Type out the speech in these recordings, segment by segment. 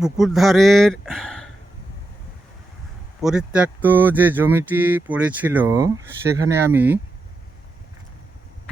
পুকুর ধারের পরিত্যক্ত যে জমিটি পড়েছিল, সেখানে আমি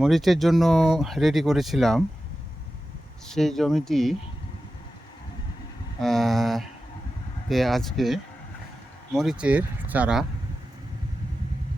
মরিচের জন্য রেডি করেছিলাম। সেই জমিটি তে আজকে মরিচের চারা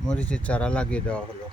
মরিচের চারা লাগিয়ে দেওয়া হলো।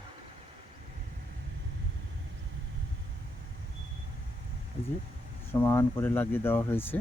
সমান করে লাগিয়ে দেওয়া হয়েছে।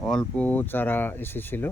অল্প চারা এসেছিল।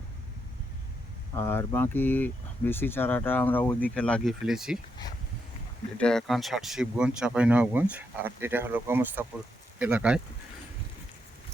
আর বাকি বেশি চারাটা আমরা ওইদিকে লাগিয়ে ফেলেছি। এটা কানসাট শিবগঞ্জ, চাঁপাইনবাবগঞ্জ, আর এটা হলো গমস্তাপুর এলাকায়।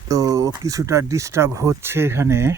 তো কিছুটা ডিস্টার্ব হচ্ছে এখানে।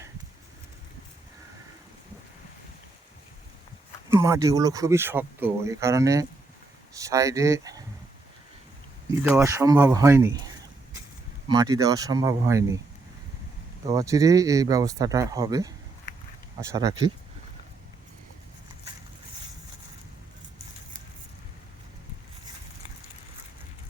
মাটিগুলো খুবই শক্ত, এ কারণে সাইডে দেওয়া সম্ভব হয়নি। মাটি দেওয়া সম্ভব হয়নি। তো এই ব্যবস্থাটা হবে, আশা রাখি।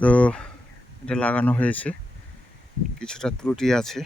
তো এটা লাগানো হয়েছে, কিছুটা ত্রুটি আছে।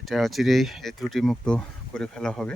এটা অচিরেই এই ত্রুটি মুক্ত করে ফেলা হবে।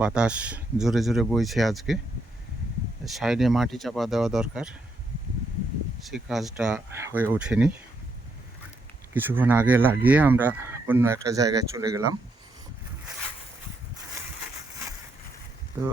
বাতাস জোরে জোরে বইছে আজকে। সাইডে মাটি চাপা দেওয়া দরকার। সে কাজটা হয়ে ওঠেনি। কিছুক্ষণ আগে লাগিয়ে আমরা অন্য একটা জায়গায় চলে গেলাম। তো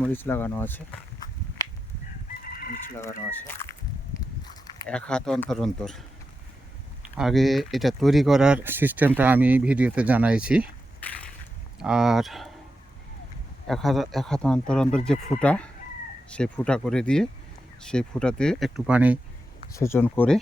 মরিচ লাগানো আছে। মরিচ লাগানো আছে। এক হাত অন্তর অন্তর। আগে এটা তৈরি করার সিস্টেমটা আমি ভিডিওতে জানাইছি। আর এক হাত এক হাত অন্তর অন্তর যে ফুটা, সেই ফুটা করে দিয়ে সেই ফুটাতে একটু পানি সেচন করে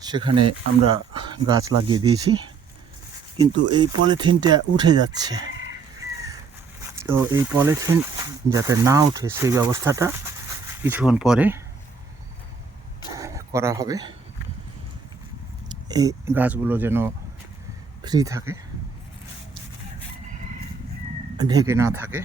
সেখানে আমরা গাছ লাগিয়ে দিয়েছি। কিন্তু এই পলিথিনটা উঠে যাচ্ছে। তো এই পলিথিন যাতে না উঠে, সেই ব্যবস্থাটা কিছুক্ষণ পরে করা হবে। এই গাছগুলো যেন ফ্রি থাকে। ঢেকে না থাকে।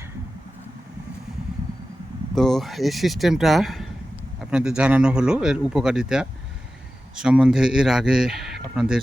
তো এই সিস্টেমটা আপনাদের জানানো হলো, এর উপকারিতা সম্বন্ধে এর আগে আপনাদের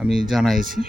আমি জানাইছি।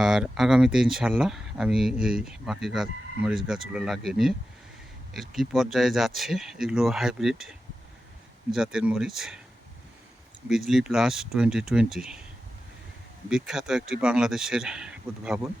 আর আগামীতে ইনশাল্লাহ আমি এই বাকি গাছ, মরিচ গাছগুলো লাগিয়ে নিয়ে এর কী পর্যায়ে যাচ্ছে, এগুলো হাইব্রিড জাতের মরিচ। বিজলি প্লাস টোয়েন্টি টোয়েন্টি বিখ্যাত একটি বাংলাদেশের উদ্ভাবন।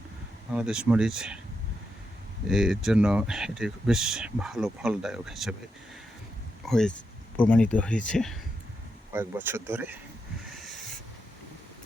বাংলাদেশ মরিচ, এর জন্য এটি বেশ ভালো ফলদায়ক হিসেবে হয়ে, প্রমাণিত হয়েছে কয়েক বছর ধরে।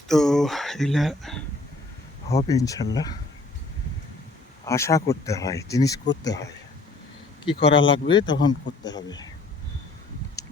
তো এগুলা হবে ইনশাল্লাহ। আশা করতে হয়, জিনিস করতে হয়। কি করা লাগবে তখন করতে হবে।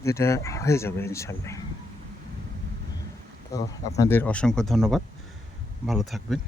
যেটা হয়ে যাবে ইনশাল্লাহ। তো আপনাদের অসংখ্য ধন্যবাদ। ভালো থাকবেন।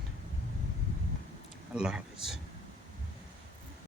আল্লাহ হাফিজ